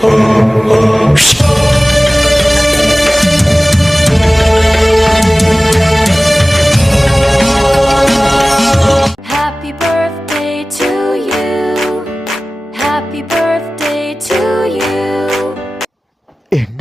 என்ன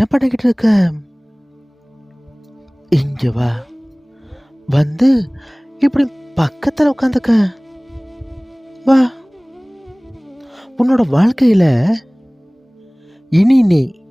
பண்ணிக்கிட்டு இருக்க? இங்கே வா. வந்து இப்படி பக்கத்தில் உட்காந்துக்க. வா. உன்னோட வாழ்க்கையில் இனி நீ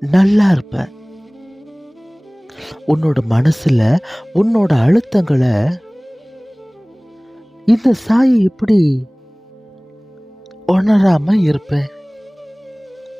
நல்லா இருப்ப. உன்னோட மனசுல உன்னோட அழுத்தங்களை இந்த சாயை எப்படி உணராம இருப்பேன்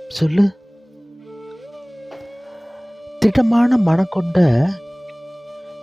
சொல்லு. திடமான மனம் கொண்ட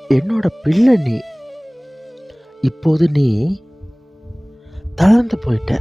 என்னோட பிள்ளை நீ. இப்போது நீ தளர்ந்து போயிட்ட.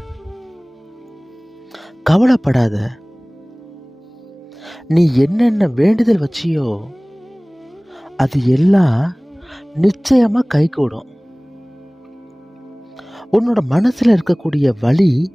கவலைப்படாத. நீ என்னென்ன வேண்டுதல் வச்சியோ அது எல்லாம் நிச்சயமா கைகூடும். உன்னோட மனசுல இருக்கக்கூடிய வழி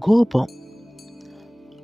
கோபம்.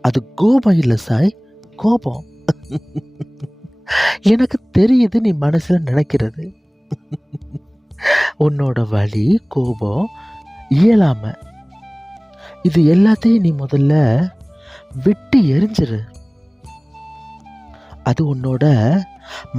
அது கோபம் இல்லை சாய் கோபம். எனக்கு தெரியுது நீ மனசுல நினைக்கிறது. உன்னோட வழி கோபம் இயலாம. இது எல்லாத்தையும் நீ முதல்ல விட்டு எரிஞ்சிரு. அது உன்னோட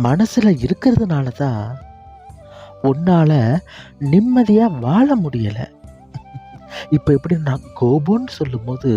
மனசில் இருக்கிறதுனால தான் உன்னால் நிம்மதியாக வாழ முடியலை. இப்போ எப்படி நான் கோபம்னு சொல்லும்போது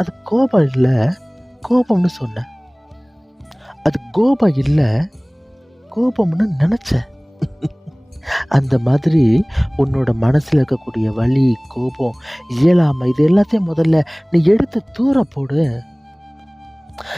அது கோபம் இல்லை கோபம்னு சொன்னேன் அது கோபம் இல்லை கோபம்னு நினச்சேன் அந்த மாதிரி உன்னோட மனசில் இருக்கக்கூடிய வலி கோபம் இயலாமை இது எல்லாத்தையும் முதல்ல நீ எடுத்து தூர போடு.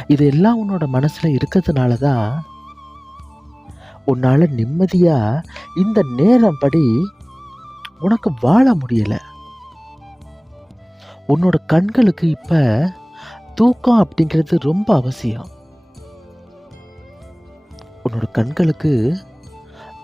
இது எல்லாம் உன்னோட மனசுல இருக்கிறதுனால தான் உன்னால நிம்மதியா இந்த நேரம் படி உனக்கு வாழ முடியல. உன்னோட கண்களுக்கு இப்ப தூக்கம் அப்படிங்கிறது ரொம்ப அவசியம். உன்னோட கண்களுக்கு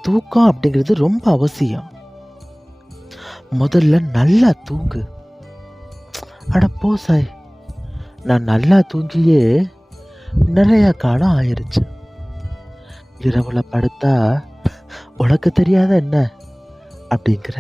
தூக்கம் அப்படிங்கிறது ரொம்ப அவசியம். முதல்ல நல்லா தூங்கு. அட போ சாய். நான் நல்லா தூங்கியே நிறையா காலம் ஆயிடுச்சு இரவுல படுத்தா உனக்கு தெரியாத என்ன? அப்படிங்கிற.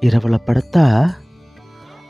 இரவுல படுத்தா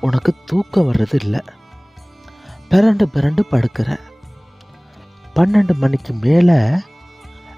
உனக்கு தூக்கம் வர்றது இல்லை. பிறண்டு பிறண்டு படுக்கிற. பன்னெண்டு மணிக்கு மேலே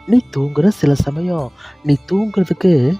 நீ தூங்குற சில சமயம் நீ தூங்குறதுக்கு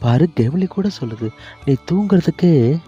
பாரு கெவலி கூட சொல்லுது. நீ தூங்குறதுக்கு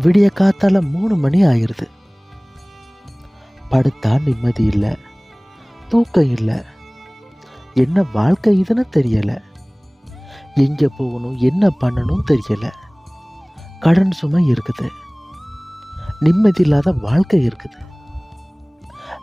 விடிய காத்தால மூணு மணி ஆயிடுது படுத்தா நிம்மதி இல்லை. தூக்கம் இல்லை. என்ன வாழ்க்கை இதுன்னு தெரியலை. எங்க போகணும் என்ன பண்ணணும் தெரியலை. கடன் சுமை இருக்குது. நிம்மதி இல்லாத வாழ்க்கை இருக்குது.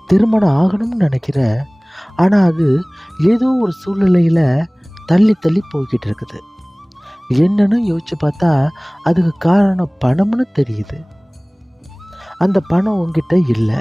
திருமணம் ஆகணும்னு நினைக்கிற ஆனால் அது ஏதோ ஒரு சூழ்நிலையில் தள்ளி தள்ளி போய்கிட்டு இருக்குது. என்னன்னு யோசிச்சு பார்த்தா அதுக்கு காரணம் பணம்னு தெரியுது. அந்த பணம் உங்ககிட்ட இல்லை.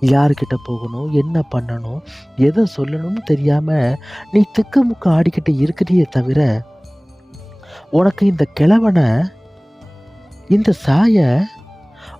யார்கிட்ட போகணும் என்ன பண்ணணும் எதை சொல்லணும்னு தெரியாமல் நீ திக்கு முக்க ஆடிக்கிட்டு இருக்கிறியே தவிர உனக்கு இந்த கிழவனை இந்த சாய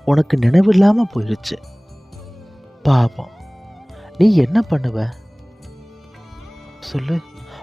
உனக்கு நினைவில்லாமல் போயிடுச்சு பாவம். நீ என்ன பண்ணுவ? சொல்லு.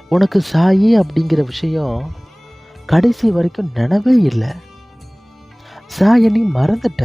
உனக்கு சாயி அப்படிங்கிற விஷயம் கடைசி வரைக்கும் நினைவே இல்லை. சாய நீ மறந்துட்ட.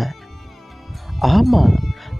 ஆமா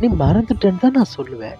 நீ மறந்துட்டேன்னு தான் நான் சொல்லுவேன்.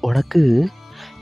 உனக்கு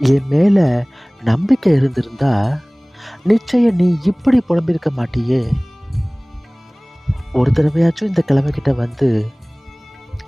என் மேல நம்பிக்கை இருந்திருந்தா நிச்சயம் நீ இப்படி புலம்பிருக்க மாட்டியே. ஒரு தடவையாச்சும் இந்த கிழமை கிட்ட வந்து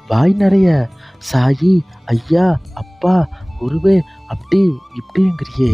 வாய் நிறைய சாயி ஐயா அப்பா குருவே அப்படி இப்படிங்கிறியே.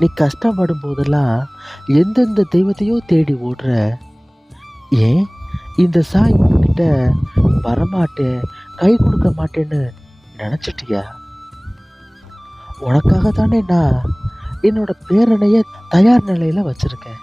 நீ கஷ்டப்படும் போதெல்லாம் எந்தெந்த தெய்வத்தையோ தேடி ஓடுற. ஏன்? இந்த சாய் உன்கிட்ட வரமாட்டேன் கை கொடுக்க மாட்டேன்னு நினச்சிட்டியா? உனக்காக தானே நான் என்னோட பேரணைய தயார் நிலையில் வச்சுருக்கேன்.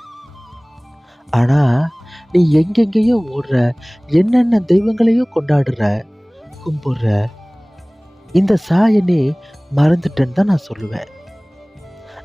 ஆனால் நீ எங்கெங்கேயோ ஓடுற என்னென்ன தெய்வங்களையோ கொண்டாடுற கும்பிடுற இந்த சாயை நீ மறந்துட்டேன்னு தான் நான் சொல்லுவேன்.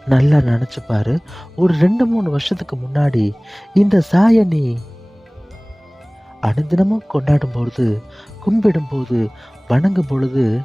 நல்லா நினச்சிப்பாரு. ஒரு ரெண்டு மூணு வருஷத்துக்கு முன்னாடி இந்த சாயை நீ அனுதினமும் கொண்டாடும் பொழுது கும்பிடும் போது வணங்கும் பொழுது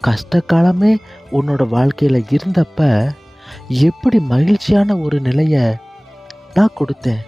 கஷ்ட காலமே உன்னோட வாழ்க்கையில் இருந்தப்ப எப்படி மகிழ்ச்சியான ஒரு நிலையை நான் கொடுத்தேன்.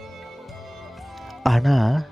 ஆனால்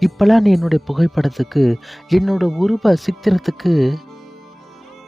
இப்போல்லாம் நீ என்னுடைய புகைப்படத்துக்கு என்னோட உருவ சித்திரத்துக்கு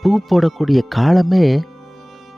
பூ போடக்கூடிய காலமே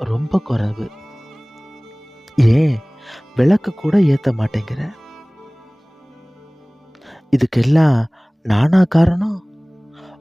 ரொம்ப குறைவு. ஏன்? விளக்கு கூட ஏற்ற மாட்டேங்கிற. இதுக்கெல்லாம் நானா காரணம்?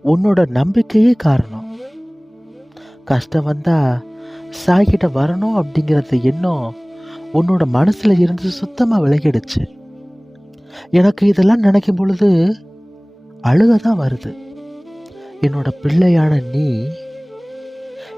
உன்னோட நம்பிக்கையே காரணம். கஷ்டம் வந்தா சாய்கிட்ட வரணும் அப்படிங்கிறது எண்ணம் உன்னோட மனசுல இருந்து சுத்தமா விலகிடுச்சு. எனக்கு இதெல்லாம் நினைக்கும் பொழுது அழுக தான் வருது. என்னோட பிள்ளையான நீ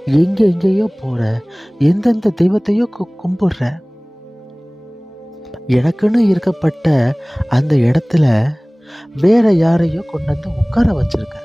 எங்க எங்கேயோ போற எந்தெந்த தெய்வத்தையோ கும்பிடுற. எனக்குன்னு இருக்கப்பட்ட அந்த இடத்துல வேற யாரையோ கொண்டு வந்து உட்கார வச்சிருக்க.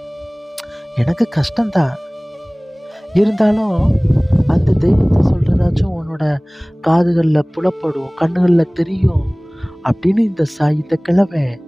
எனக்கு கஷ்டம்தான். இருந்தாலும் அந்த தெய்வத்தை சொல்றதாச்சும் உன்னோட காதுகளில் புலப்படும் கண்ணுகளில் தெரியும் அப்படின்னு இந்த சா இந்த கிழமை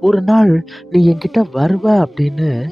ஒரு நாள் நீ என்கிட்ட வருவ அப்படின்னு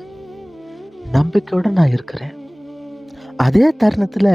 நம்பிக்கையோட நான் இருக்கிறேன். அதே தருணத்தில்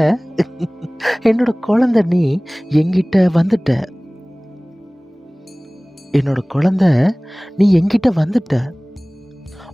என்னோட குழந்தை நீ எங்கிட்ட வந்துட்ட. என்னோட குழந்தை நீ என்கிட்ட வந்துட்ட.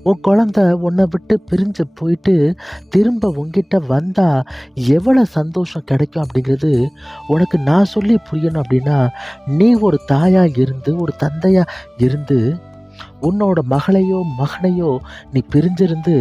உன் குழந்தை உன்னை விட்டு பிரிஞ்சு போயிட்டு திரும்ப உங்ககிட்ட வந்தால் எவ்வளோ சந்தோஷம் கிடைக்கும் அப்படிங்கிறது உனக்கு நான் சொல்லி புரியணும் அப்படின்னா நீ ஒரு தாயாக இருந்து ஒரு தந்தையாக இருந்து உன்னோட மகளையோ மகனையோ நீ பிரிஞ்சிருந்து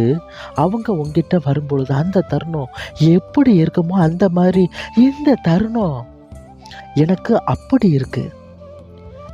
அவங்க உன்கிட்ட வரும்பொழுது அந்த தருணம் எப்படி இருக்குமோ அந்த மாதிரி இந்த தருணம் எனக்கு அப்படி இருக்கு.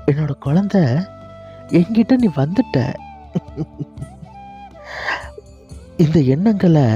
என்னோட குழந்தை என்கிட்ட நீ வந்துட்ட. இந்த எண்ணங்களை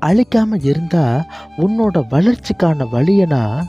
அழிக்காம இருந்தா உன்னோட வளர்ச்சிக்கான வழியை நான்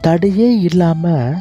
தடையே இல்லாமல்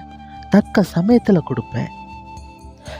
தக்க சமயத்தில் கொடுப்பேன்.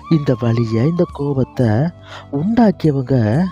இந்த வழியை இந்த கோபத்தை உண்டாக்கியவங்க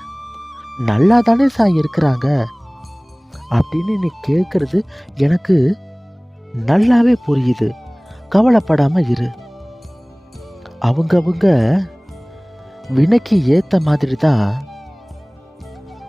நல்லா தானே சாய் இருக்கிறாங்க? அப்படின்னு நீ கேட்கறது எனக்கு நல்லாவே புரியுது. கவலைப்படாமல் இரு. அவங்கவுங்க வினைக்கு ஏற்ற மாதிரி தான்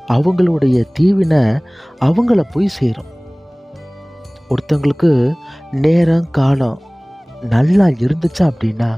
அவங்களுடைய தீவினை அவங்கள போய் சேரும். ஒருத்தவங்களுக்கு நேரம் காலம் நல்லா இருந்துச்சா அப்படின்னா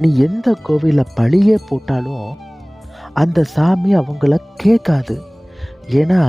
நீ எந்த கோவிலில் பழியே போட்டாலும் அந்த சாமி அவங்கள கேட்காது. ஏன்னா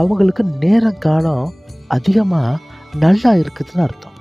அவங்களுக்கு நேரம் காலம் அதிகமாக நல்லா இருக்குதுன்னு அர்த்தம்.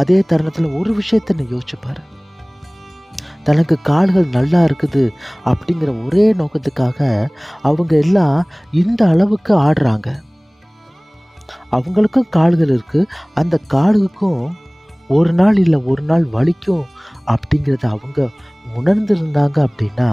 அதே தருணத்தில் ஒரு விஷயத்தை நீ யோசிச்சுப்பாரு தனக்கு கால்கள் நல்லா இருக்குது அப்படிங்கிற ஒரே நோக்கத்துக்காக அவங்க எல்லாம் இந்த அளவுக்கு ஆடுறாங்க. அவங்களுக்கும் கால்கள் இருக்குது அந்த காலுக்கும் ஒரு நாள் இல்லை ஒரு நாள் வலிக்கும் அப்படிங்கிறத அவங்க உணர்ந்திருந்தாங்க அப்படின்னா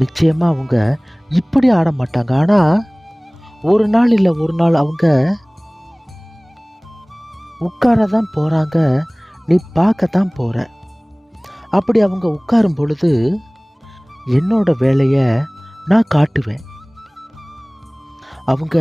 நிச்சயமாக அவங்க இப்படி ஆட மாட்டாங்க. ஆனால் ஒரு நாள் இல்லை ஒரு நாள் அவங்க உட்கார தான் போகிறாங்க நீ பார்க்கத்தான் போகிற அப்படி அவங்க உட்காரும் பொழுது என்னோட வேலையை நான் காட்டுவேன். அவங்க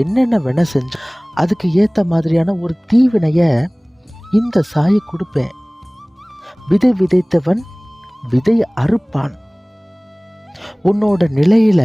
என்னென்ன வேணா செஞ்சு அதுக்கு ஏற்ற மாதிரியான ஒரு தீவினையை இந்த சாயை கொடுப்பேன். விதை விதைத்தவன் விதை அறுப்பான். உன்னோட நிலையில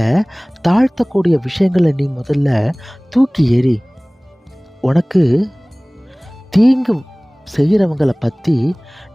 தாழ்த்தக்கூடிய விஷயங்களை நீ முதல்ல தூக்கி எறி உனக்கு தீங்கு செய்கிறவங்கள பற்றி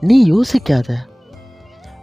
நீ யோசிக்காத.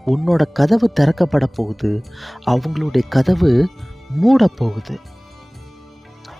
உன்னோட கதவு திறக்கப்பட போகுது அவங்களுடைய கதவு மூட போகுது.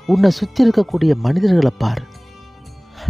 உன்னை சுற்றி இருக்கக்கூடிய மனிதர்களை பாரு.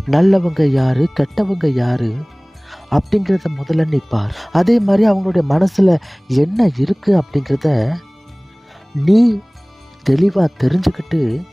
நல்லவங்க யாரு கெட்டவங்க யாரு அப்படிங்கிறத முதல்ல நீ அதே மாதிரி அவங்களுடைய மனசில் என்ன இருக்குது அப்படிங்கிறத நீ தெளிவாக தெரிஞ்சுக்கிட்டு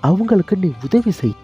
அவங்களுக்கு நீ உதவி செய்.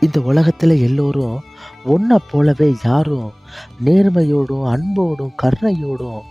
இந்த உலகத்தில் எல்லோரும் ஒன்றை போலவே யாரும் நேர்மையோடும் அன்போடும் கருணையோடும்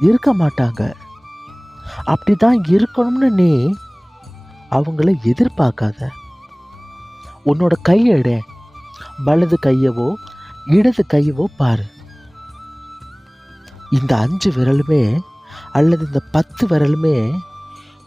இருக்க மாட்டாங்க. அப்படிதான் இருக்கணும்னு நீ அவங்கள எதிர்பார்க்காத. உன்னோட கையெடு வலது கையவோ இடது கையவோ பாரு. இந்த அஞ்சு விரலுமே அல்லது இந்த பத்து விரலுமே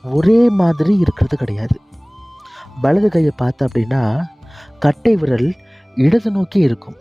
ஒரே மாதிரி இருக்கிறது கிடையாது. வலது கையை பார்த்த அப்படின்னா கட்டை விரல் இடது நோக்கி இருக்கும்.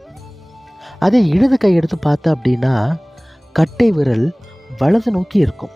அதே இடது கை எடுத்து பார்த்தா அப்படின்னா கட்டை விரல் வலது நோக்கி இருக்கும்.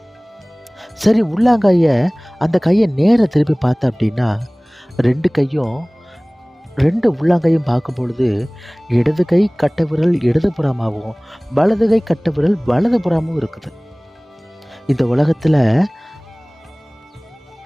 சரி உள்ளாங்கையை அந்த கையை நேராக திருப்பி பார்த்தா அப்படின்னா ரெண்டு கையும் ரெண்டு உள்ளாங்கையும் பார்க்கும் பொழுது இடது கை கட்ட விரல் இடதுபுறமாகவும் வலது கை கட்ட விரல் வலதுபுறமாகவும் இருக்குது. இந்த உலகத்தில்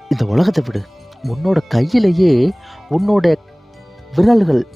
இந்த உலகத்தை விடு. உன்னோட கையிலேயே உன்னோட விரல்கள்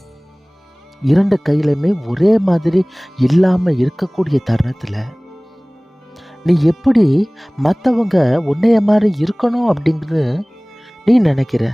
இரண்டு கையிலுமே ஒரே மாதிரி இல்லாமல் இருக்கக்கூடிய தருணத்தில் நீ எப்படி மற்றவங்க உன்னைய மாதிரி இருக்கணும் அப்படிங்கிறது நீ நினைக்கிற?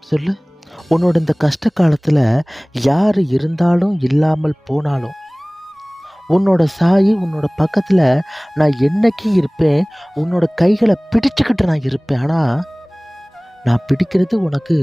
சொல்லு. உன்னோட இந்த கஷ்ட காலத்தில் யார் இருந்தாலும் இல்லாமல் போனாலும் உன்னோட சாயி உன்னோட பக்கத்தில் நான் என்னைக்கு இருப்பேன் உன்னோட கைகளை பிடிச்சுக்கிட்டு நான் இருப்பேன். ஆனால் நான் பிடிக்கிறது உனக்கு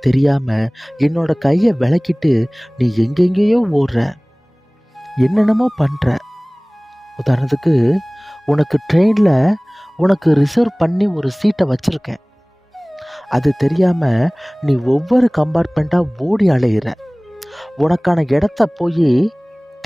தெரியாமல் என்னோட கையை விளக்கிட்டு நீ எங்கெங்கேயோ ஓடுற என்னென்னமோ பண்ணுற உதாரணத்துக்கு உனக்கு ட்ரெயினில் உனக்கு ரிசர்வ் பண்ணி ஒரு சீட்டை வச்சுருக்கேன். அது தெரியாமல் நீ ஒவ்வொரு கம்பார்ட்மெண்ட்டாக ஓடி அலையிற. உனக்கான இடத்த போய்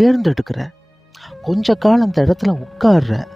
தேர்ந்தெடுக்கிற. கொஞ்ச காலம் அந்த இடத்துல உட்கார்ற.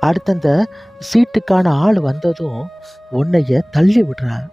அடுத்த அந்த சீட்டுக்கான ஆள் வந்ததும் உன்னைய தள்ளி விடுறான்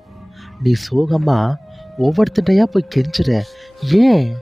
நீ சோகமா ஒவ்வொருத்தண்டையா போய் கெஞ்சுற. ஏன்?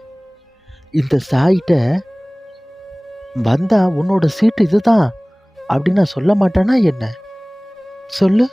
இந்த சாயிட்ட வந்தா உன்னோட சீட்டு இதுதான். அப்படின்னு நான் சொல்ல மாட்டேனா என்ன? சொல்லு.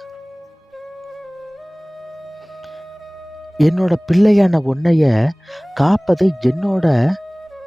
என்னோட பிள்ளையான உன்னைய காப்பது என்னோட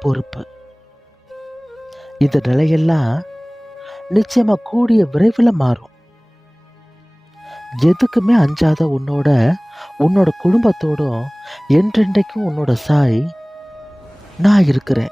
பொறுப்பு. இந்த நிலையெல்லாம் நிச்சயமா கூடிய விரைவில் மாறும். எதுக்குமே அஞ்சாத உன்னோட உன்னோட குடும்பத்தோடும் என்றென்றைக்கும் உன்னோட சாய் நான் இருக்கிறேன்.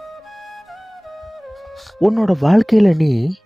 உன்னோட வாழ்க்கையில் நீ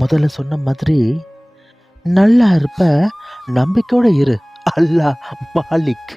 முதல்ல சொன்ன மாதிரி நல்லா இருப்ப நம்பிக்கையோட இரு. அல்லாஹ் மாலிக்.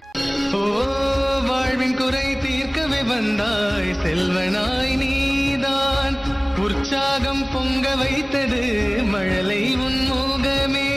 வாழ்வின் குறை தீர்க்கவே வந்தாய் செல்வனாய் நீதான். உற்சாகம் பொங்க வைத்தது மழலை உன் முகமே.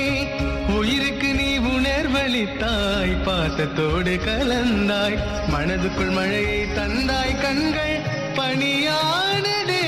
உயிருக்கு நீ உணர்வளித்தாய் பாசத்தோடு கலந்தாய். மனதுக்குள் மழையை தந்தாய் கண்கள் பணியானதே.